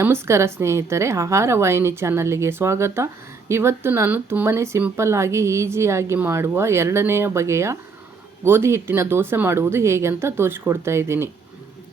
ನಮಸ್ಕಾರ ಸ್ನೇಹಿತರೆ, ಆಹಾರ ವಾಹಿನಿ ಚಾನಲ್ಗೆ ಸ್ವಾಗತ. ಇವತ್ತು ನಾನು ತುಂಬಾ ಸಿಂಪಲ್ಲಾಗಿ ಈಜಿಯಾಗಿ ಮಾಡುವ ಎರಡನೆಯ ಬಗೆಯ ಗೋಧಿ ಹಿಟ್ಟಿನ ದೋಸೆ ಮಾಡುವುದು ಹೇಗೆ ಅಂತ ತೋರಿಸ್ಕೊಡ್ತಾ ಇದ್ದೀನಿ.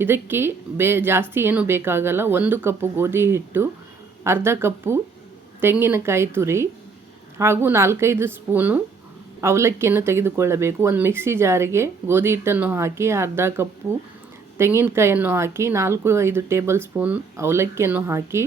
ಇದಕ್ಕೆ ಬೇ, ಜಾಸ್ತಿ ಏನು ಬೇಕಾಗಲ್ಲ. ಒಂದು ಕಪ್ಪು ಗೋಧಿ ಹಿಟ್ಟು, ಅರ್ಧ ಕಪ್ಪು ತೆಂಗಿನಕಾಯಿ ತುರಿ ಹಾಗೂ ನಾಲ್ಕೈದು ಸ್ಪೂನು ಅವಲಕ್ಕಿಯನ್ನು ತೆಗೆದುಕೊಳ್ಳಬೇಕು. ಒಂದು ಮಿಕ್ಸಿ ಜಾರಿಗೆ ಗೋಧಿ ಹಿಟ್ಟನ್ನು ಹಾಕಿ ಅರ್ಧ ಕಪ್ಪು ತೆಂಗಿನಕಾಯನ್ನು ಹಾಕಿ ನಾಲ್ಕು ಐದು ಟೇಬಲ್ ಸ್ಪೂನ್ ಅವಲಕ್ಕಿಯನ್ನು ಹಾಕಿ,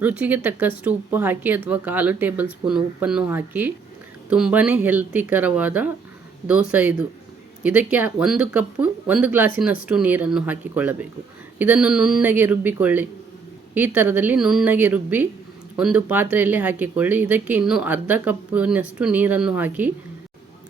ರುಚಿಗೆ ತಕ್ಕಷ್ಟು ಉಪ್ಪು ಹಾಕಿ ಅಥವಾ ಕಾಲು ಟೇಬಲ್ ಸ್ಪೂನ್ ಉಪ್ಪನ್ನು ಹಾಕಿ ತುಂಬಾ ಹೆಲ್ತಿಕರವಾದ ದೋಸೆ ಇದು. ಇದಕ್ಕೆ ಒಂದು ಕಪ್ಪು, ಒಂದು ಗ್ಲಾಸಿನಷ್ಟು ನೀರನ್ನು ಹಾಕಿಕೊಳ್ಳಬೇಕು. ಇದನ್ನು ನುಣ್ಣಗೆ ರುಬ್ಬಿಕೊಳ್ಳಿ. ಈ ಥರದಲ್ಲಿ ನುಣ್ಣಗೆ ರುಬ್ಬಿ ಒಂದು ಪಾತ್ರೆಯಲ್ಲಿ ಹಾಕಿಕೊಳ್ಳಿ. ಇದಕ್ಕೆ ಇನ್ನೂ ಅರ್ಧ ಕಪ್ಪಿನಷ್ಟು ನೀರನ್ನು ಹಾಕಿ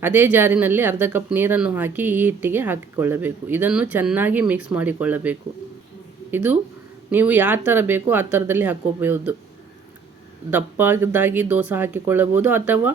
ಅದೇ ಜಾರಿನಲ್ಲಿ ಅರ್ಧ ಕಪ್ ನೀರನ್ನು ಹಾಕಿ ಈ ಹಿಟ್ಟಿಗೆ ಹಾಕಿಕೊಳ್ಳಬೇಕು. ಇದನ್ನು ಚೆನ್ನಾಗಿ ಮಿಕ್ಸ್ ಮಾಡಿಕೊಳ್ಳಬೇಕು. ಇದು ನೀವು ಯಾವ ಥರ ಬೇಕೋ ಆ ಥರದಲ್ಲಿ ಹಾಕೋಬಹುದು ದಪ್ಪದಾಗಿ ದೋಸೆ ಹಾಕಿಕೊಳ್ಳಬಹುದು ಅಥವಾ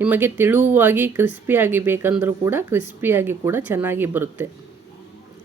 ನಿಮಗೆ ತಿಳುವಾಗಿ ಕ್ರಿಸ್ಪಿಯಾಗಿ ಬೇಕಂದರೂ ಕೂಡ ಕ್ರಿಸ್ಪಿಯಾಗಿ ಕೂಡ ಚೆನ್ನಾಗಿ ಬರುತ್ತೆ.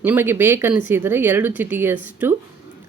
ನಿಮಗೆ ಬೇಕನ್ನಿಸಿದರೆ ಎರಡು ಚಿಟಿಗೆಯಷ್ಟು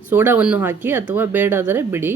ಸೋಡಾವನ್ನು ಹಾಕಿ ಅಥವಾ ಬೇಡಾದರೆ ಬಿಡಿ.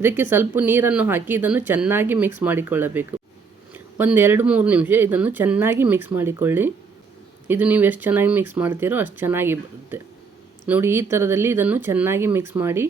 ಇದಕ್ಕೆ ಸ್ವಲ್ಪ ನೀರನ್ನು ಹಾಕಿ ಇದನ್ನು ಚೆನ್ನಾಗಿ ಮಿಕ್ಸ್ ಮಾಡಿಕೊಳ್ಳಬೇಕು. ಒಂದು ಎರಡು ಮೂರು ನಿಮಿಷ ಇದನ್ನು ಚೆನ್ನಾಗಿ ಮಿಕ್ಸ್ ಮಾಡಿಕೊಳ್ಳಿ. ಇದು ನೀವು ಎಷ್ಟು ಚೆನ್ನಾಗಿ ಮಿಕ್ಸ್ ಮಾಡ್ತೀರೋ ಅಷ್ಟು ಚೆನ್ನಾಗಿ ಬರುತ್ತೆ. ನೋಡಿ, ಈ ಥರದಲ್ಲಿ ಇದನ್ನು ಚೆನ್ನಾಗಿ ಮಿಕ್ಸ್ ಮಾಡಿ,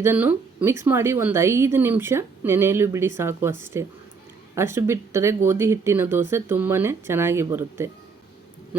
ಇದನ್ನು ಮಿಕ್ಸ್ ಮಾಡಿ ಒಂದು ಐದು ನಿಮಿಷ ನೆನೆಯಲು ಬಿಡಿ ಸಾಕು ಅಷ್ಟೇ. ಅಷ್ಟು ಬಿಟ್ಟರೆ ಗೋಧಿ ಹಿಟ್ಟಿನ ದೋಸೆ ತುಂಬಾ ಚೆನ್ನಾಗಿ ಬರುತ್ತೆ.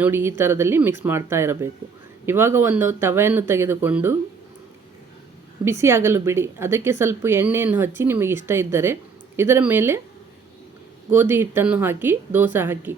ನೋಡಿ, ಈ ಥರದಲ್ಲಿ ಮಿಕ್ಸ್ ಮಾಡ್ತಾ ಇರಬೇಕು. ಇವಾಗ ಒಂದು ತವೆಯನ್ನು ತೆಗೆದುಕೊಂಡು ಬಿಸಿ ಆಗಲು ಬಿಡಿ. ಅದಕ್ಕೆ ಸ್ವಲ್ಪ ಎಣ್ಣೆಯನ್ನು ಹಚ್ಚಿ ನಿಮಗೆ ಇಷ್ಟ ಇದ್ದರೆ ಇದರ ಮೇಲೆ ಗೋಧಿ ಹಿಟ್ಟನ್ನು ಹಾಕಿ, ದೋಸೆ ಹಾಕಿ.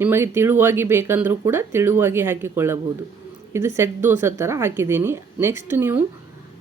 ನಿಮಗೆ ತಿಳುವಾಗಿ ಬೇಕಂದರೂ ಕೂಡ ತಿಳುವಾಗಿ ಹಾಕಿಕೊಳ್ಳಬಹುದು. ಇದು ಸೆಟ್ ದೋಸೆ ಥರ ಹಾಕಿದ್ದೀನಿ. ನೆಕ್ಸ್ಟ್ ನೀವು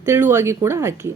ತೆಳುವಾಗಿ ಕೂಡ ಹಾಕಿ.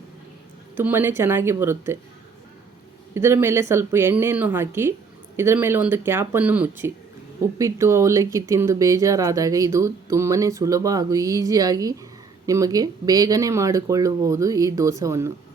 ತುಂಬಾ ಚೆನ್ನಾಗಿ ಬರುತ್ತೆ. ಇದರ ಮೇಲೆ ಸ್ವಲ್ಪ ಎಣ್ಣೆಯನ್ನು ಹಾಕಿ, ಇದರ ಮೇಲೆ ಒಂದು ಕ್ಯಾಪನ್ನು ಮುಚ್ಚಿ. ಉಪ್ಪಿಟ್ಟು, ಅವಲಕ್ಕಿ ತಿಂದು ಬೇಜಾರಾದಾಗ ಇದು ತುಂಬಾ ಸುಲಭ ಹಾಗೂ ಈಸಿಯಾಗಿ ನಿಮಗೆ ಬೇಗನೆ ಮಾಡಿಕೊಳ್ಳಬಹುದು ಈ ದೋಸವನ್ನು.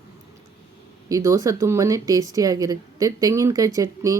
ಈ ದೋಸೆ ತುಂಬಾ ಟೇಸ್ಟಿಯಾಗಿರುತ್ತೆ ತೆಂಗಿನಕಾಯಿ ಚಟ್ನಿ,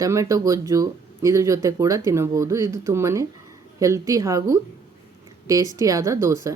ಟೊಮೆಟೊ ಗೊಜ್ಜು ಇದ್ರ ಜೊತೆ ಕೂಡ ತಿನ್ನಬಹುದು. ಇದು ತುಂಬಾ ಹೆಲ್ತಿ ಹಾಗೂ ಟೇಸ್ಟಿಯಾದ ದೋಸೆ.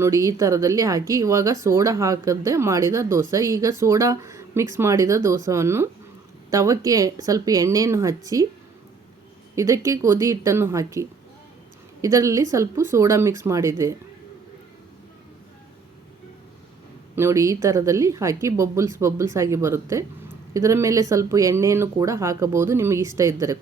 ನೋಡಿ, ಈ ಥರದಲ್ಲಿ ಹಾಕಿ ಇವಾಗ ಸೋಡಾ ಹಾಕದೆ ಮಾಡಿದ ದೋಸೆ. ಈಗ ಸೋಡಾ ಮಿಕ್ಸ್ ಮಾಡಿದ ದೋಸವನ್ನು ತವಕ್ಕೆ ಸ್ವಲ್ಪ ಎಣ್ಣೆಯನ್ನು ಹಚ್ಚಿ ಇದಕ್ಕೆ ಗೋಧಿ ಹಿಟ್ಟನ್ನು ಹಾಕಿ. ಇದರಲ್ಲಿ ಸ್ವಲ್ಪ ಸೋಡಾ ಮಿಕ್ಸ್ ಮಾಡಿದೆ. ನೋಡಿ, ಈ ಥರದಲ್ಲಿ ಹಾಕಿ ಬಬ್ಬುಲ್ಸ್ ಬಬ್ಬುಲ್ಸ್ ಆಗಿ ಬರುತ್ತೆ. ಇದರ ಮೇಲೆ ಸ್ವಲ್ಪ ಎಣ್ಣೆಯನ್ನು ಕೂಡ ಹಾಕಬಹುದು ನಿಮಗೆ ಇಷ್ಟ ಇದ್ದರೆ.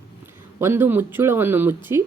ಒಂದು ಮುಚ್ಚುಳವನ್ನು ಮುಚ್ಚಿ,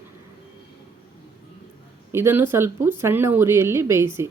ಇದನ್ನು ಸ್ವಲ್ಪ ಸಣ್ಣ ಉರಿಯಲ್ಲಿ ಬೇಯಿಸಿ.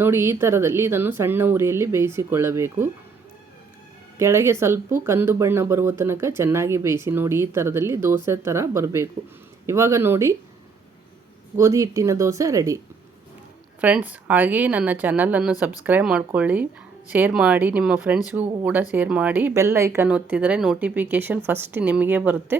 ನೋಡಿ, ಈ ಥರದಲ್ಲಿ ಇದನ್ನು ಸಣ್ಣ ಉರಿಯಲ್ಲಿ ಬೇಯಿಸಿಕೊಳ್ಳಬೇಕು. ಕೆಳಗೆ ಸ್ವಲ್ಪ ಕಂದು ಬಣ್ಣ ಬರುವ ತನಕ ಚೆನ್ನಾಗಿ ಬೇಯಿಸಿ ನೋಡಿ, ಈ ಥರದಲ್ಲಿ ದೋಸೆ ಥರ ಬರಬೇಕು. ಇವಾಗ ನೋಡಿ, ಗೋಧಿ ಹಿಟ್ಟಿನ ದೋಸೆ ರೆಡಿ. ಫ್ರೆಂಡ್ಸ್, ಹಾಗೆಯೇ ನನ್ನ ಚಾನಲನ್ನು ಸಬ್ಸ್ಕ್ರೈಬ್ ಮಾಡ್ಕೊಳ್ಳಿ. ಶೇರ್ ಮಾಡಿ, ನಿಮ್ಮ ಫ್ರೆಂಡ್ಸ್ಗೂ ಕೂಡ ಶೇರ್ ಮಾಡಿ. ಬೆಲ್ ಐಕನ್ ಒತ್ತಿದರೆ ನೋಟಿಫಿಕೇಷನ್ ಫಸ್ಟ್ ನಿಮಗೆ ಬರುತ್ತೆ.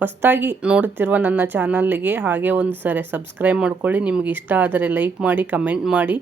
ಹೊಸದಾಗಿ ನೋಡುತ್ತಿರುವ ನನ್ನ ಚಾನಲ್ಗೆ ಹಾಗೆ ಒಂದು ಸರಿ ಸಬ್ಸ್ಕ್ರೈಬ್ ಮಾಡ್ಕೊಳ್ಳಿ. ನಿಮಗೆ ಇಷ್ಟ ಆದರೆ ಲೈಕ್ ಮಾಡಿ ಕಮೆಂಟ್ ಮಾಡಿ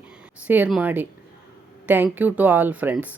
ಶೇರ್ ಮಾಡಿ. Thank you to all friends